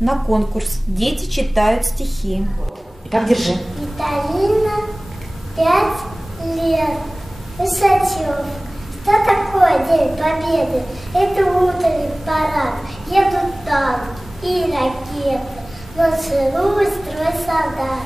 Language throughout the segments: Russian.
на конкурс «Дети читают стихи». Итак, держи. Виталина, пять лет. Высочев. Что такое День Победы? Это утренний парад. Едут танки и ракеты. Марширует строй солдат.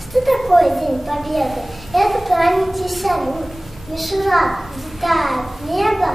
Что такое День Победы? Это праздник и салют. Мишура взлетает в небо,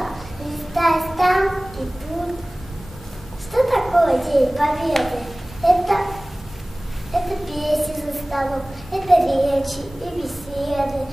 летает там и тут. Такое День Победы? Это, это песни за столом, это речи и беседы.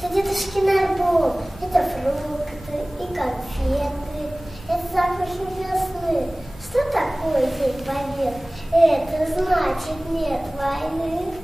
Это дедушкин альбом, это фрукты и конфеты, это запахи весны. Что такое День Победы? Это значит нет войны.